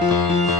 Música